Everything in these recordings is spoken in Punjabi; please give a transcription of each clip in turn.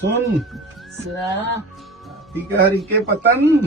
孙，子！ਠੀਕ ਹੈ ਹਰੀਕੇ ਪਤਨ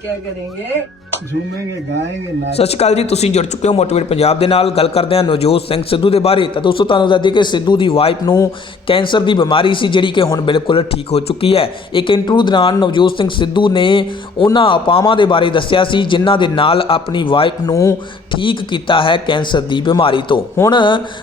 ਕੀ ਕਰਾਂਗੇ? ਝੂਮੇਗੇ ਸਤਿ ਸ਼੍ਰੀ ਅਕਾਲ ਜੀ ਤੁਸੀਂ ਜੁੜ ਚੁੱਕੇ ਹੋ ਮੋਟੀਵੇਟ ਪੰਜਾਬ ਦੇ ਨਾਲ। ਗੱਲ ਕਰਦੇ ਹਾਂ ਨਵਜੋਤ ਸਿੰਘ ਸਿੱਧੂ ਦੇ ਬਾਰੇ। ਤਾਂ ਦੋਸਤੋ ਤੁਹਾਨੂੰ ਦੱਸਦੀ ਕਿ ਸਿੱਧੂ ਦੀ ਵਾਈਫ ਨੂੰ ਕੈਂਸਰ ਦੀ ਬਿਮਾਰੀ ਸੀ ਜਿਹੜੀ ਕਿ ਹੁਣ ਬਿਲਕੁਲ ਠੀਕ ਹੋ ਚੁੱਕੀ ਹੈ। ਇੱਕ ਇੰਟਰਵਿਊ ਦੌਰਾਨ ਨਵਜੋਤ ਸਿੰਘ ਸਿੱਧੂ ਨੇ ਉਹਨਾਂ ਉਪਾਵਾਂ ਦੇ ਬਾਰੇ ਦੱਸਿਆ ਸੀ ਜਿਨ੍ਹਾਂ ਦੇ ਨਾਲ ਆਪਣੀ ਵਾਈਫ ਨੂੰ ਠੀਕ ਕੀਤਾ ਹੈ ਕੈਂਸਰ ਦੀ ਬਿਮਾਰੀ ਤੋਂ। ਹੁਣ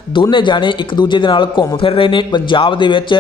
ਦੋਨੇ ਜਾਣੇ ਇੱਕ ਦੂਜੇ ਦੇ ਨਾਲ ਘੁੰਮ ਫਿਰ ਰਹੇ ਨੇ ਪੰਜਾਬ ਦੇ ਵਿੱਚ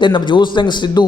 ਤੇ ਨਵਜੋਤ ਸਿੰਘ ਸਿੱਧੂ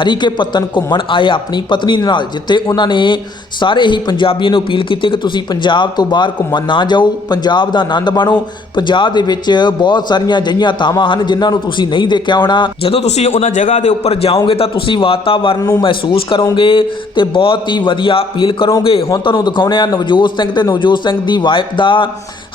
ਹਰੀਕੇ ਪੱਤਨ ਘੁੰਮਣ ਆਏ ਆਪਣੀ ਪਤਨੀ ਦੇ ਨਾਲ, ਜਿੱਥੇ ਉਹਨਾਂ ਨੇ ਸਾਰੇ ਹੀ ਪੰਜਾਬੀਆਂ ਨੂੰ ਅਪੀਲ ਕੀਤੀ ਕਿ ਤੁਸੀਂ ਪੰਜਾਬ ਤੋਂ ਬਾਹਰ ਘੁੰਮਣ ਨਾ ਜਾਓ, ਪੰਜਾਬ ਦਾ ਆਨੰਦ ਮਾਣੋ। ਪੰਜਾਬ ਦੇ ਵਿੱਚ ਬਹੁਤ ਸਾਰੀਆਂ ਅਜਿਹੀਆਂ ਥਾਵਾਂ ਹਨ ਜਿਨ੍ਹਾਂ ਨੂੰ ਤੁਸੀਂ ਨਹੀਂ ਦੇਖਿਆ ਹੋਣਾ। ਜਦੋਂ ਤੁਸੀਂ ਉਹਨਾਂ ਜਗ੍ਹਾ ਦੇ ਉੱਪਰ ਜਾਓਗੇ ਤਾਂ ਤੁਸੀਂ ਵਾਤਾਵਰਣ ਨੂੰ ਮਹਿਸੂਸ ਕਰੋਗੇ ਤੇ ਬਹੁਤ ਹੀ ਵਧੀਆ ਅਪੀਲ ਕਰੋਗੇ। ਹੁਣ ਤੁਹਾਨੂੰ ਦਿਖਾਉਣੇ ਆ ਨਵਜੋਤ ਸਿੰਘ ਤੇ ਨਵਜੋਤ ਸਿੰਘ ਦੀ ਵਾਈਫ ਦਾ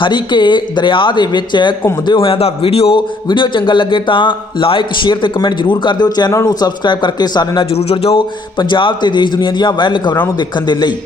ਹਰੀਕੇ ਦਰਿਆ ਦੇ ਵਿੱਚ ਘੁੰਮਦੇ ਹੋਇਆਂ ਦਾ ਵੀਡੀਓ। ਵੀਡੀਓ ਚੰਗਾ ਲੱਗੇ ਤਾਂ ਲਾਈਕ, ਸ਼ੇਅਰ ਤੇ ਕਮੈਂਟ ਜਰੂਰ ਕਰ ਦਿਓ। ਚੈਨਲ ਨੂੰ ਸਬਸਕ੍ਰਾਈਬ ਕਰਕੇ ਸਾਡੇ ਨਾਲ ਜਰੂਰ ਜੁੜ ਜਾਓ। ਪੰਜਾਬ ਤੇ ਦੇਸ਼ ਦੁਨੀਆ ਦੀਆਂ ਵਾਇਰਲ ਖਬਰਾਂ ਨੂੰ ਦੇਖਣ ਦੇ ਲਈ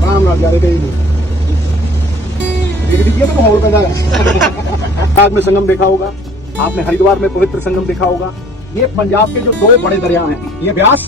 आराम नाल जा रहे कहीं देख दीजिए तो माहौल पैदा है बाग में संगम देखा होगा आपने हरिद्वार में पवित्र संगम देखा होगा ये पंजाब के जो दो बड़े दरिया हैं ये ब्यास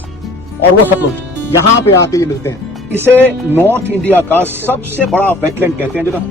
और वो सतलुज यहाँ पे आके ये मिलते हैं इसे नॉर्थ इंडिया का सबसे बड़ा वेटलैंड कहते हैं जहाँ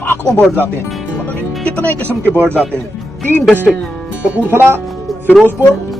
लाखों बर्ड्स आते हैं पता नहीं कितने किस्म के बर्ड्स आते हैं तीन डिस्ट्रिक्ट कपूरथला फिरोजपुर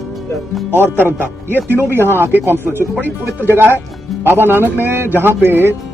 और तरन तक ये तीनों भी यहाँ आके कॉन्फ्रेंस तो बड़ी पवित्र जगह है। बाबा नानक ने जहाँ पे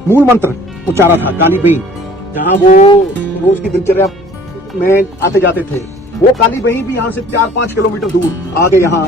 मूल मंत्र उच्चारा था, काली बही, जहाँ वो रोज की दिनचर्या में आते जाते थे, वो काली बही भी यहाँ से चार पाँच किलोमीटर दूर आगे यहाँ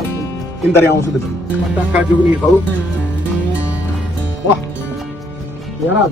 इन दरियाओं से दिख रही यार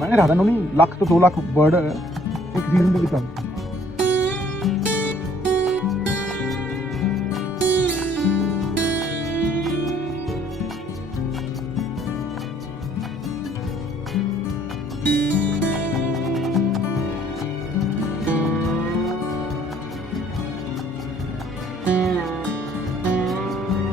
मैंने राधा नोनी लाख तो दो लाख बर्ड एक दिन में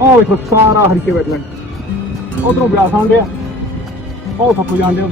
ਉਹ ਵੇਖੋ ਸਾਰਾ ਹਰੀਕੇ ਵੈਟਲੈਂਡ ਉਧਰੋਂ ਬਿਆਸ ਆਉਂਦੇ ਆ ਉਹ ਸੱਪੂ ਜਾਂਦੇ ਆ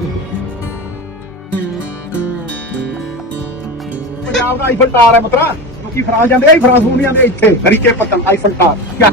ਪੰਜਾਬ ਦਾ ਆਈਫਲ ਟਾਰ ਹੈ ਮਤਰਾ ਲੋਕੀ ਫਰਾਂਸ ਜਾਂਦੇ ਆ ਫਰਾਂਸ ਨੂੰ ਨਹੀਂ ਜਾਂਦੇ ਇੱਥੇ। ਹਰੀਕੇ ਪੱਤਨ ਆਈਫਲ ਟਾਰ ਕਿਆ